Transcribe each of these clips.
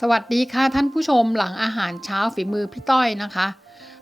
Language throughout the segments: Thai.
สวัสดีค่ะท่านผู้ชมหลังอาหารเช้าฝีมือพี่ต้อยนะคะ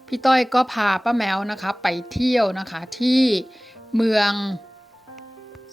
พี่ต้อยก็พาป้าแมวนะคะไปเที่ยวนะคะที่เมือง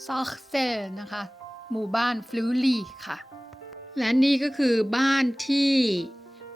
ซอกเซลนะคะ หมู่บ้านฟลูลีค่ะ และนี่ก็คือบ้านที่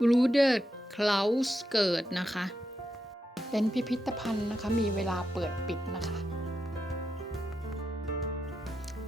บรูเดอร์คลาสเกิดนะคะ เป็นพิพิธภัณฑ์นะคะมีเวลาเปิดปิดนะคะ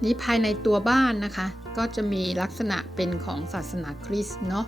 นี่ภายในตัวบ้านนะคะ ก็จะมีลักษณะเป็นของศาสนาคริสต์เนาะ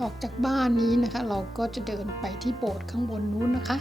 ออกจากบ้านนี้นะคะ เราก็จะเดินไปที่โบสถ์ข้างบนนู้นนะคะ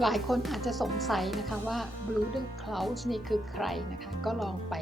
หลายคนอาจจะสงสัยนะคะว่า Blue the Clouds นี่คือใครนะคะ ก็ลองไป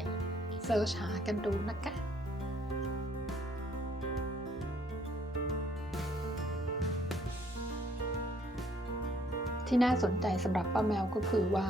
เซิร์ชหากันดูนะคะ ที่น่าสนใจสำหรับป้าแมวก็คือว่า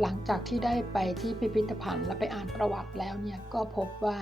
หลังจากที่ได้ไปที่พิพิธภัณฑ์และไปอ่านประวัติแล้วเนี่ย ก็พบว่า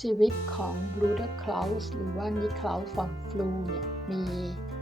ชีวิตของบลูเดอร์คลาสหรือว่านิคลาสฟอนฟลูเนี่ยมี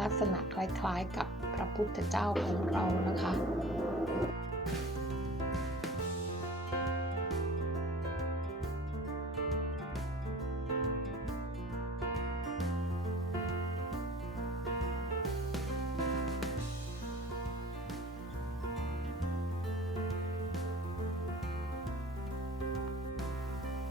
ลักษณะคล้ายๆกับพระพุทธเจ้าของเรานะคะ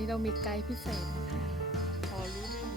นนี้เรามีไกด์พิเศษนะคะ พอรู้เรื่อง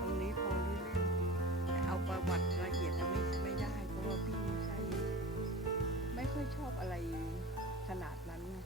ตรงนี้พอรู้เรื่องแต่เอาประวัติละเอียดอะไม่ไม่ได้ เพราะว่าพี่ไม่ใช่ไม่ค่อยชอบอะไรขนาดนั้นไง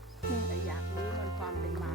แต่อยากรู้มันความเป็นมา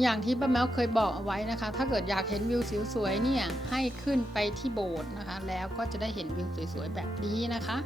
อย่างที่ป้าแมวเคยบอกเอาไว้นะคะ ถ้าเกิดอยากเห็นวิวสวยๆเนี่ยให้ขึ้นไปที่โบสถ์นะคะ แล้วก็จะได้เห็นวิวสวยๆแบบนี้นะคะ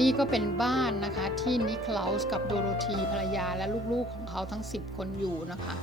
นี่ก็เป็นบ้านนะคะ ที่นิคลาสกับโดโรธีภรรยาและลูกๆของเขาทั้ง 10 คนอยู่นะคะ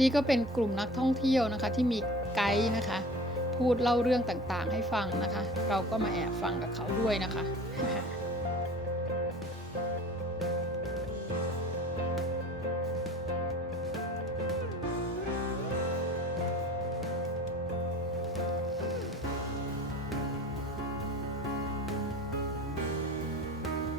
นี่ก็เป็นกลุ่มนักท่องเที่ยวนะคะ ที่มีไกด์นะคะ พูดเล่าเรื่องต่างๆ ให้ฟังนะคะ เราก็มาแอบฟังกับเขาด้วยนะคะ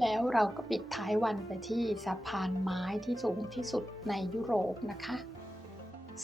แล้วเราก็ปิดท้ายวันไปที่สะพานไม้ที่สูงที่สุดในยุโรปนะคะ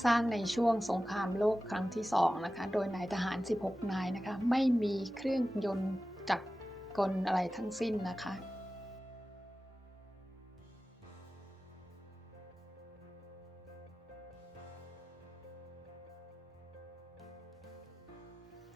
สร้างในช่วงสงครามโลกครั้งที่สองนะคะ โดยนายทหาร 16 นายนะคะ ไม่มีเครื่องยนต์จักรกลอะไรทั้งสิ้นนะคะ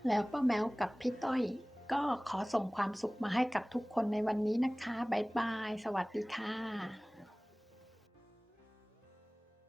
แล้วป้าแมวกับพี่ต้อย ก็ขอส่งความสุขมาให้กับทุกคนในวันนี้นะคะ บ๊ายบาย สวัสดีค่ะ